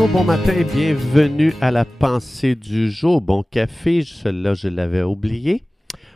Bonjour, bon matin et bienvenue à la pensée du jour. Bon café, celle-là je l'avais oublié.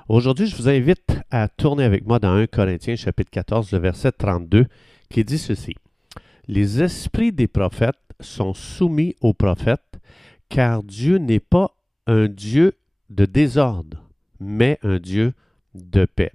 Aujourd'hui, je vous invite à tourner avec moi dans 1 Corinthiens chapitre 14, le verset 32, qui dit ceci. Les esprits des prophètes sont soumis aux prophètes, car Dieu n'est pas un Dieu de désordre, mais un Dieu de paix.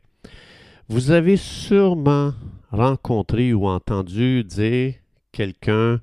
Vous avez sûrement rencontré ou entendu dire quelqu'un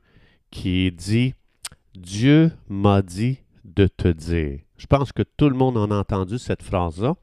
qui dit Dieu m'a dit de te dire. Je pense que tout le monde en a entendu cette phrase-là.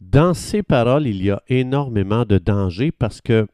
Dans ces paroles, il y a énormément de danger parce que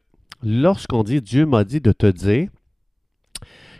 lorsqu'on dit Dieu m'a dit de te dire,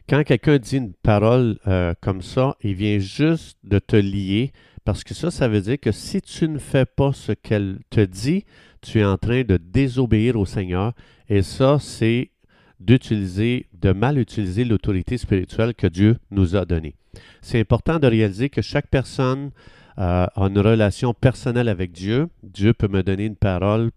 quand quelqu'un dit une parole euh, comme ça, il vient juste de te lier parce que ça, ça veut dire que si tu ne fais pas ce qu'elle te dit, tu es en train de désobéir au Seigneur. Et ça, c'est d'utiliser, de mal utiliser l'autorité spirituelle que Dieu nous a donnée. C'est important de réaliser que chaque personne euh, a une relation personnelle avec Dieu. Dieu peut me donner une parole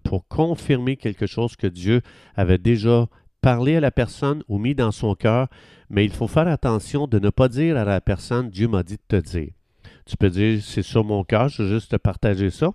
pour confirmer quelque chose que Dieu avait déjà parlé à la personne ou mis dans son cœur, mais il faut faire attention de ne pas dire à la personne Dieu m'a dit de te dire. Tu peux dire, c'est sur mon cœur, je veux juste te partager ça.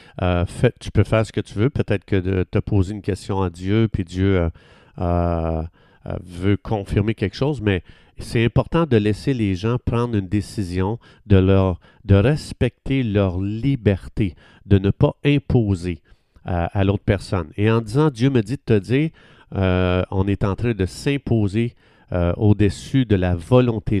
Euh, tu peux faire ce que tu veux, peut-être que de te poser une question à Dieu, puis Dieu euh, veut confirmer quelque chose, mais c'est important de laisser les gens prendre une décision, de, leur, de respecter leur liberté, de ne pas imposer à l'autre personne. Et en disant Dieu me dit de te dire, on est en train de s'imposer euh, au-dessus de la volonté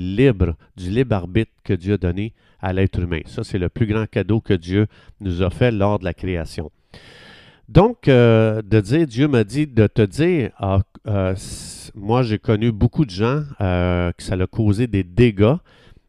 libre, du libre arbitre que Dieu a donné à l'être humain. Ça, c'est le plus grand cadeau que Dieu nous a fait lors de la création. Donc, euh, de dire, Dieu m'a dit de te dire, ah, euh, moi j'ai connu beaucoup de gens que ça a causé des dégâts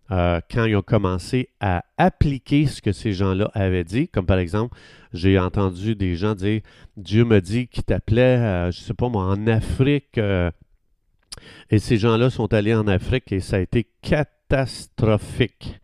quand ils ont commencé à appliquer ce que ces gens-là avaient dit. Comme par exemple, j'ai entendu des gens dire, Dieu me dit qu'il t'appelait, je ne sais pas moi, en Afrique et ces gens-là sont allés en Afrique et ça a été catastrophique.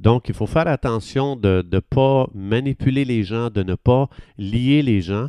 Donc, il faut faire attention de ne pas manipuler les gens, de ne pas lier les gens.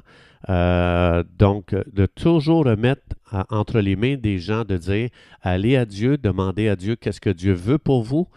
Euh, donc, de toujours remettre entre les mains des gens, de dire, allez à Dieu, demandez à Dieu qu'est-ce que Dieu veut pour vous.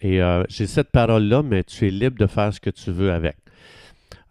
Et euh, j'ai cette parole-là, mais tu es libre de faire ce que tu veux avec.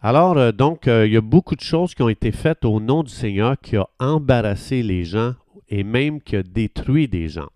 Alors, euh, donc, il y a beaucoup de choses qui ont été faites au nom du Seigneur qui ont embarrassé les gens et même qui a détruit des gens.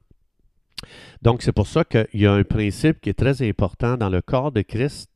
Donc, c'est pour ça qu'il y a un principe qui est très important dans le corps de Christ,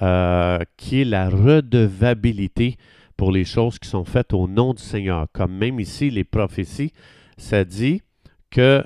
euh, qui est la redevabilité pour les choses qui sont faites au nom du Seigneur. Comme même ici, les prophéties, ça dit que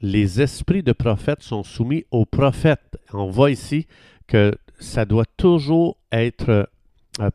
les esprits de prophètes sont soumis aux prophètes. On voit ici que ça doit toujours être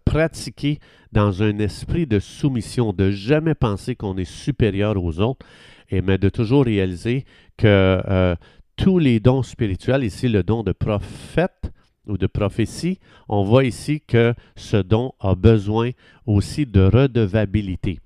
pratiquer dans un esprit de soumission, de jamais penser qu'on est supérieur aux autres, et mais de toujours réaliser que euh, tous les dons spirituels, ici le don de prophète ou de prophétie, on voit ici que ce don a besoin aussi de redevabilité.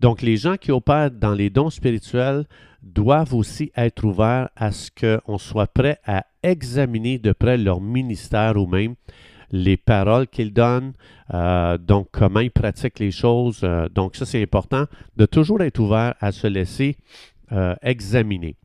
Donc les gens qui opèrent dans les dons spirituels doivent aussi être ouverts à ce qu'on soit prêt à examiner de près leur ministère ou même les paroles qu'ils donnent, euh, donc comment ils pratiquent les choses. Euh, donc ça, c'est important de toujours être ouvert à se laisser euh, examiner.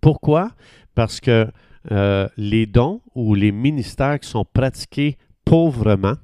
Pourquoi? Parce que les dons ou les ministères qui sont pratiqués pauvrement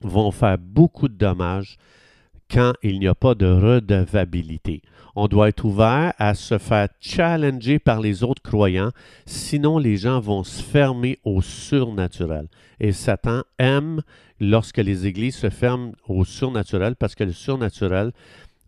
vont faire beaucoup de dommages quand il n'y a pas de redevabilité. On doit être ouvert à se faire challenger par les autres croyants, sinon les gens vont se fermer au surnaturel. Et Satan aime lorsque les églises se ferment au surnaturel parce que le surnaturel,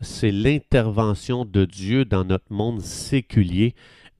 c'est l'intervention de Dieu dans notre monde séculier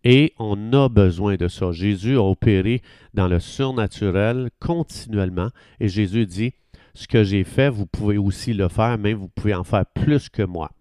et on a besoin de ça. Jésus a opéré dans le surnaturel continuellement et Jésus dit, ce que j'ai fait, vous pouvez aussi le faire, mais vous pouvez en faire plus que moi.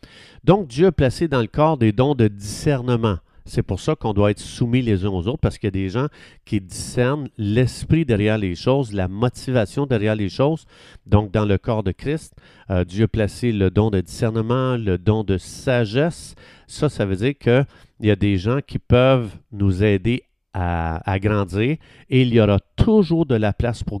Donc Dieu a placé dans le corps des dons de discernement. C'est pour ça qu'on doit être soumis les uns aux autres, parce qu'il y a des gens qui discernent l'esprit derrière les choses, la motivation derrière les choses. Donc, dans le corps de Christ, euh, Dieu a placé le don de discernement, le don de sagesse. Ça, ça veut dire qu'il y a des gens qui peuvent nous aider à, grandir et il y aura toujours de la place pour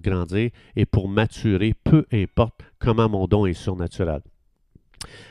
grandir et pour maturer, peu importe comment mon don est surnaturel.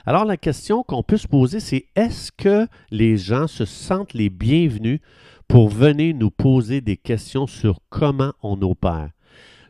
Alors la question qu'on peut se poser, c'est est-ce que les gens se sentent les bienvenus pour venir nous poser des questions sur comment on opère,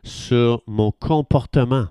sur mon comportement?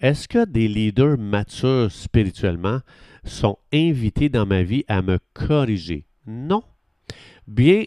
Est-ce que des leaders matures spirituellement sont invités dans ma vie à me corriger? Non. Bien,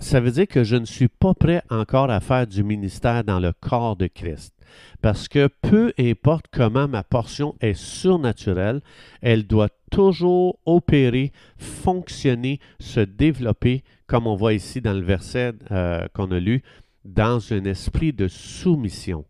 ça veut dire que je ne suis pas prêt encore à faire du ministère dans le corps de Christ. Parce que peu importe comment ma portion est surnaturelle, elle doit toujours opérer, fonctionner, se développer, comme on voit ici dans le verset euh, qu'on a lu, dans un esprit de soumission.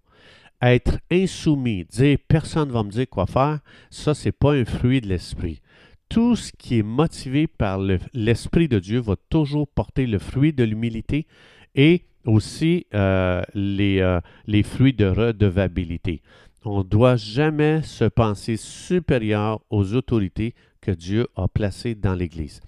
Être insoumis, dire personne ne va me dire quoi faire, ça, ce n'est pas un fruit de l'esprit tout ce qui est motivé par l'Esprit de Dieu va toujours porter le fruit de l'humilité et aussi euh, les, euh, les, fruits de redevabilité. On ne doit jamais se penser supérieur aux autorités que Dieu a placées dans l'Église.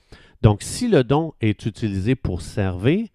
Donc, si le don est utilisé pour servir,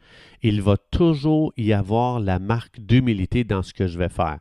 il va toujours y avoir la marque d'humilité dans ce que je vais faire.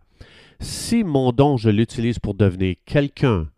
Si mon don, je l'utilise pour devenir quelqu'un,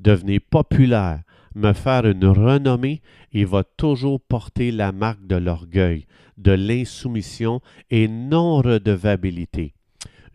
devenir populaire, me faire une renommée, il va toujours porter la marque de l'orgueil, de l'insoumission et non-redevabilité.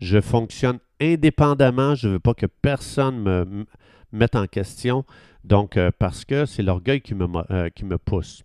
Je fonctionne indépendamment, je ne veux pas que personne me mette en question, donc euh, parce que c'est l'orgueil qui euh, qui me pousse.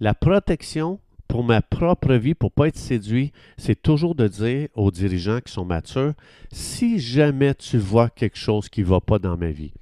La protection pour ma propre vie, pour ne pas être séduit, c'est toujours de dire aux dirigeants qui sont matures, si jamais tu vois quelque chose qui ne va pas dans ma vie,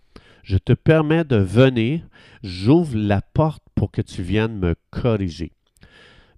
je te permets de venir, j'ouvre la porte pour que tu viennes me corriger.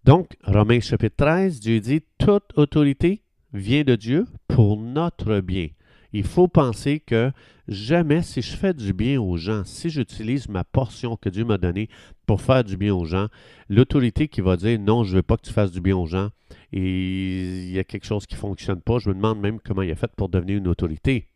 Donc, Romains chapitre 13, Dieu dit, toute autorité vient de Dieu pour notre bien. Il faut penser que jamais si je fais du bien aux gens, si j'utilise ma portion que Dieu m'a donnée pour faire du bien aux gens, l'autorité qui va dire non, je ne veux pas que tu fasses du bien aux gens, et il y a quelque chose qui ne fonctionne pas, je me demande même comment il a fait pour devenir une autorité.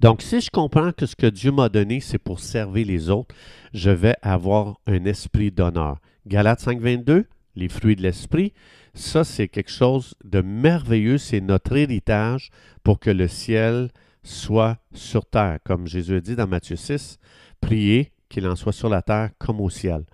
Donc, si je comprends que ce que Dieu m'a donné, c'est pour servir les autres, je vais avoir un esprit d'honneur. Galates 5, 22, les fruits de l'esprit, ça, c'est quelque chose de merveilleux. C'est notre héritage pour que le ciel soit sur terre. Comme Jésus a dit dans Matthieu 6, priez qu'il en soit sur la terre comme au ciel.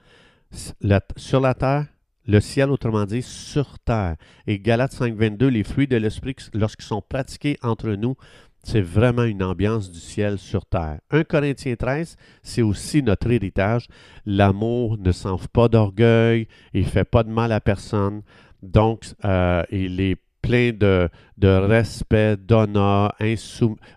sur la terre, le ciel, autrement dit, sur terre. Et Galates 5, 22, les fruits de l'esprit, lorsqu'ils sont pratiqués entre nous, c'est vraiment une ambiance du ciel sur terre. 1 Corinthiens 13, c'est aussi notre héritage. L'amour ne s'enfle pas d'orgueil, il ne fait pas de mal à personne. Donc, euh, il est plein de, respect, d'honneur,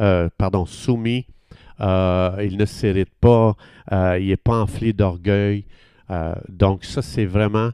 euh, pardon, soumis. Euh, il ne s'hérite pas, il n'est pas enflé d'orgueil. donc, ça, c'est vraiment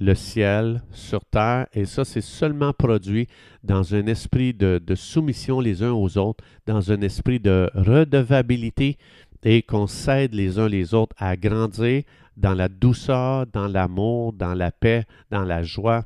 le ciel sur terre, et ça, c'est seulement produit dans un esprit de, soumission les uns aux autres, dans un esprit de redevabilité, et qu'on s'aide les uns les autres à grandir dans la douceur, dans l'amour, dans la paix, dans la joie,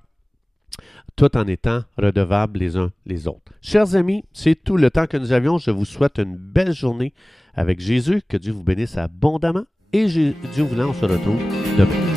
tout en étant redevables les uns les autres. Chers amis, c'est tout le temps que nous avions. Je vous souhaite une belle journée avec Jésus. Que Dieu vous bénisse abondamment. Et Dieu voulant, on se retrouve demain.